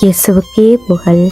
இயேசுவுக்கே புகழ்.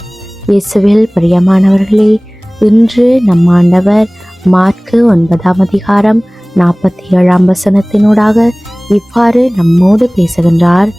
இயேசுவில் பிரியமானவர்களே இன்று நம் ஆண்டவர் மார்க்கு ஒன்பதாம் அதிகாரம் நாற்பத்தி ஏழாம் வசனத்தினூடாக இவ்வாறு நம்மோடு பேசுகின்றார்.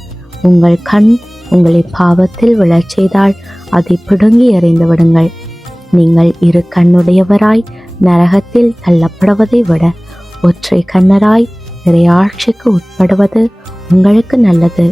உங்கள் கண் உங்களை பாவத்தில் விழச் செய்தால் அதை பிடுங்கி எறிந்து விடுங்கள். நீங்கள் இரு கண்ணுடையவராய் நரகத்தில் தள்ளப்படுவதை விட ஒற்றை கண்ணராய் இறையாட்சிக்கு உட்படுவது உங்களுக்கு நல்லது.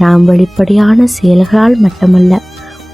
நாம் வெளிப்படையான செயல்களால் மட்டுமல்ல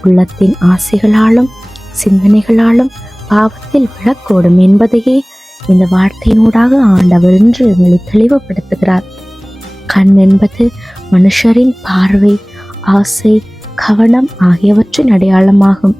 உள்ளத்தின் ஆசைகளாலும் சிந்தனைகளாலும் பாவத்தில் விழக்கூடும் என்பதையே இந்த வார்த்தையினூடாக ஆண்டவர் என்று எங்களை தெளிவுபடுத்துகிறார். கண் என்பது மனுஷரின் பார்வை ஆசை கவனம் ஆகியவற்றின் அடையாளமாகும்.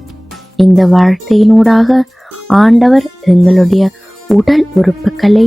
இந்த வார்த்தையினூடாக ஆண்டவர் எங்களுடைய உடல் உறுப்புகளை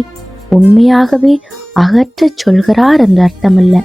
உண்மையாகவே அகற்றச் சொல்கிறார் என்ற அர்த்தமல்ல.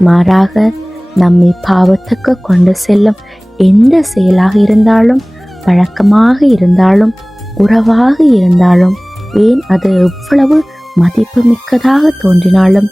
மாறாக நம்மை பாவத்துக்கு கொண்டு செல்லும். எந்த செயலாக இருந்தாலும் பழக்கமாக இருந்தாலும் உறவாக இருந்தாலும் ஏன் அது எவ்வளவு மதிப்புமிக்கதாக தோன்றினாலும்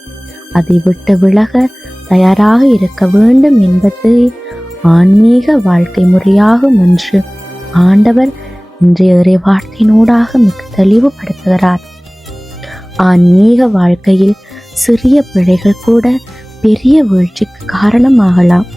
அதை விட்டு விலக தயாராக இருக்க வேண்டும் என்பது ஆன்மீக வாழ்க்கை முறையாகும் என்று ஆண்டவர் இன்றைய வார்த்தையினூடாக மிக தெளிவுபடுத்துகிறார். ஆன்மீக வாழ்க்கையில் சிறிய பிழைகள் கூட பெரிய வீழ்ச்சிக்கு காரணமாகலாம்.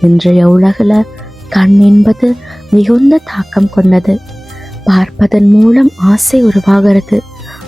இன்றைய உலகில் கண் என்பது மிகுந்த தாக்கம் கொண்டது. பார்ப்பதன் மூலம் ஆசை உருவாகிறது.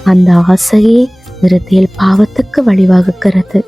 அந்த ஆசையே இறுதியில் பாவத்துக்கு வழிவகுக்கிறது.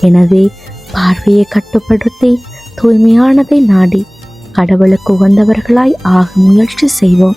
எனவே பார்வையை கட்டுப்படுத்தி தூய்மையானதை நாடி கடவுளுக்கு உகந்தவர்களாய் ஆக முயற்சி செய்வோம்.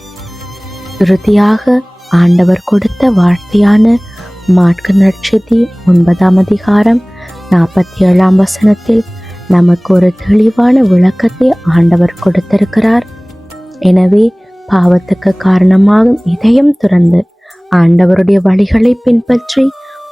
இறுதியாக ஆண்டவர் கொடுத்த வார்த்தையான மாட்கு நட்சதி ஒன்பதாம் அதிகாரம் நாற்பத்தி ஏழாம் வசனத்தில் நமக்கு ஒரு தெளிவான விளக்கத்தை ஆண்டவர் கொடுத்திருக்கிறார். எனவே பாவத்துக்கு காரணமாகும் இதயம் துறந்து ஆண்டவருடைய வழிகளை பின்பற்றி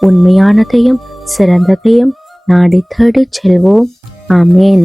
உண்மையானதையும் சிறந்ததையும் நாடி தேடி செல்வோம். ஆமேன்.